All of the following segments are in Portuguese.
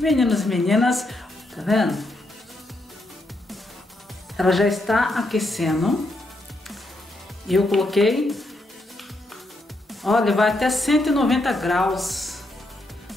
Meninas, tá vendo? Ela já está aquecendo. E eu coloquei, olha, vai até 190 graus.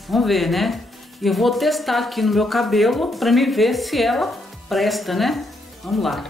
Vamos ver, né? E eu vou testar aqui no meu cabelo para me ver se ela presta, né? Vamos lá.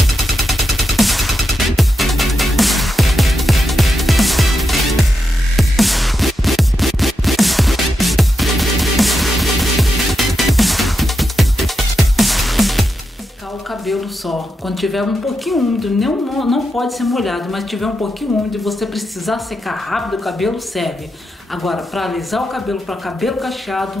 Cabelo só. Quando tiver um pouquinho úmido, não, não pode ser molhado, mas tiver um pouquinho úmido e você precisar secar rápido o cabelo, serve. Agora, para alisar o cabelo para cabelo cacheado,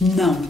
não.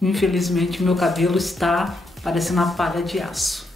Infelizmente, meu cabelo está parecendo uma palha de aço.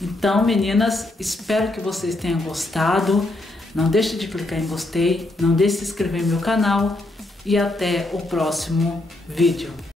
Então, meninas, espero que vocês tenham gostado. Não deixe de clicar em gostei, não deixe de se inscrever no meu canal e até o próximo vídeo.